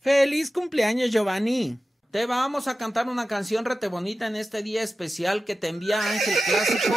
Feliz cumpleaños, Giovanni. Te vamos a cantar una canción rete bonita en este día especial que te envía Ángel Clásico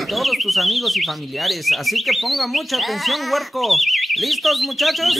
y todos tus amigos y familiares. Así que ponga mucha atención, huerco. ¿Listos, muchachos?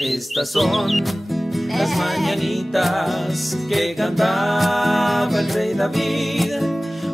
Estas son las mañanitas que cantaba el rey David.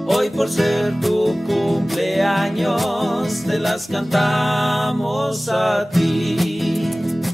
Hoy por ser tu cumpleaños te las cantamos a ti.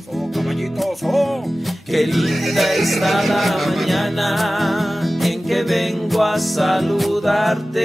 Oh, caballitos, oh. Qué linda está la mañana en que vengo a saludarte.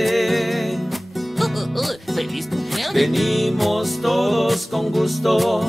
¡Feliz cumpleaños! Venimos todos con gusto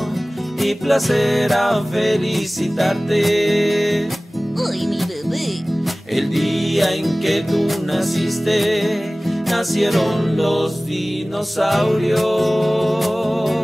y placer a felicitarte. ¡Uy, mi bebé! El día en que tú naciste, nacieron los dinosaurios.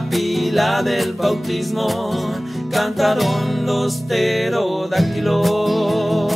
La pila del bautismo cantaron los pterodáctilos.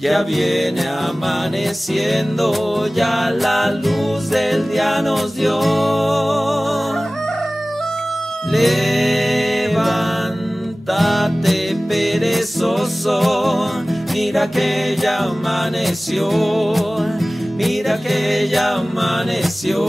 Ya viene amaneciendo, ya la luz del día nos dio. Levántate perezoso, mira que ya amaneció, mira que ya amaneció,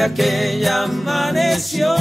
mira que ya amaneció.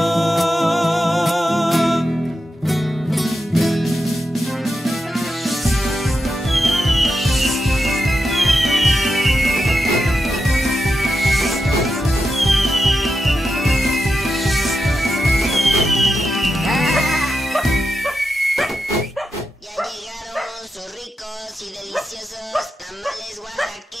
Y deliciosos tamales oaxaqueños.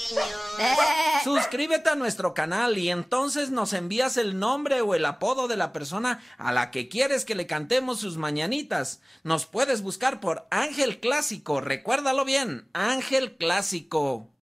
Suscríbete a nuestro canal y entonces nos envías el nombre o el apodo de la persona a la que quieres que le cantemos sus mañanitas. Nos puedes buscar por Ángel Clásico, recuérdalo bien, Ángel Clásico.